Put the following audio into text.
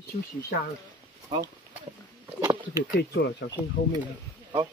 休息一下。好，这个可以做了，小心后面的。好。